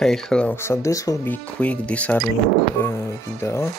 Hey, hello. So this will be quick disarming uh, video.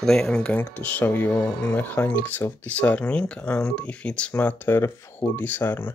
Today I'm going to show you mechanics of disarming and if it's matter who disarm.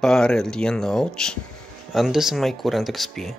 Barrel notch and this is my current XP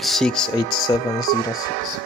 68706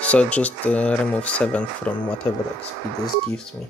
so just uh, remove 7 from whatever XP this gives me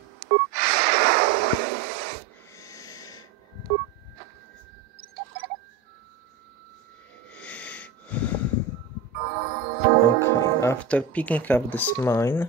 Okay, after picking up this mine,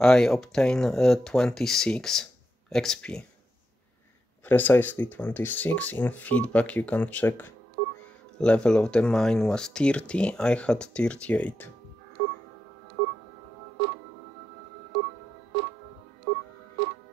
I obtain uh, 26 XP. Precisely 26. In feedback you can check level of the mine was 30, I had 38.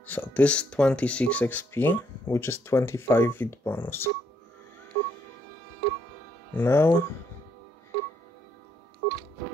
So this 26 XP, which is 25 with bonus. Now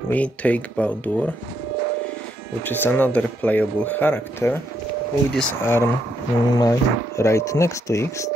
we take Bao-Dur, which is another playable character. We disarm mine right next to it.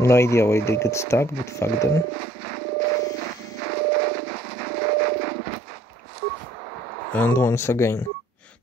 No idea why they get stuck, but fuck them. And once again,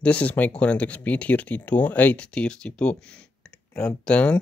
this is my current XP, 32, 8 32 and then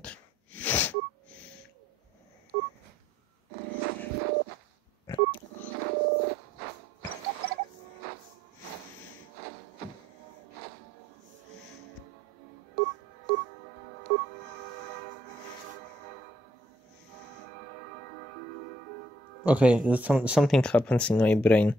Okay, some, something happens in my brain.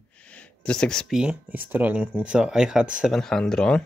This XP is trolling me. So I had 700.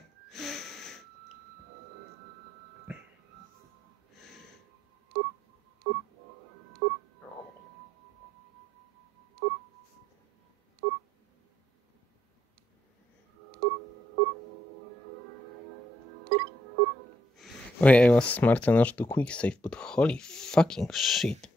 Okay, I was smart enough to quick save, but holy fucking shit.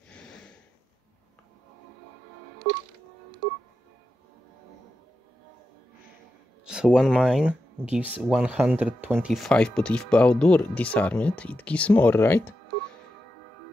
So one mine gives 125, but if Bao-Dur disarm it, it gives more, right?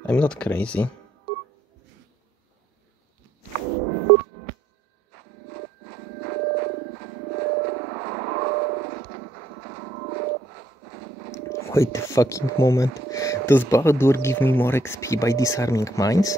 I'm not crazy. Wait a fucking moment. Does Bao-Dur give me more XP by disarming mines?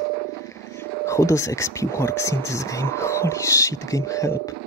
How does XP works in this game? Holy shit, game help.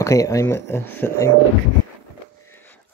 Okay, I'm, uh, I'm like,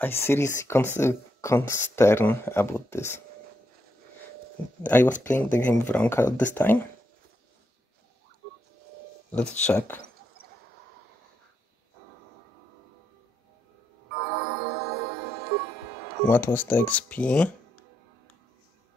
I seriously con- concerned about this. I was playing the game wrong at this time. Let's check. What was the XP?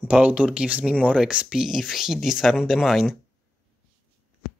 Bao-Dur gives me more XP if he disarmed the mine.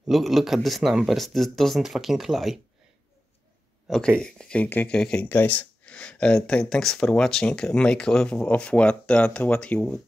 Look, look at these numbers. This doesn't fucking lie. Okay, okay, okay, okay, guys. Uh, th thanks for watching. Make of, of what that what you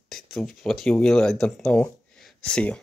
what you will. I don't know. See you.